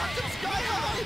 knocked him sky high!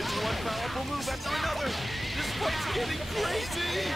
It's one powerful move after another! This fight's getting crazy!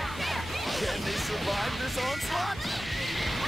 Can they survive this onslaught?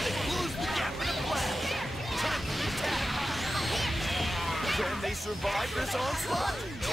They close the gap in a blast! Time to attack! Can they survive this onslaught?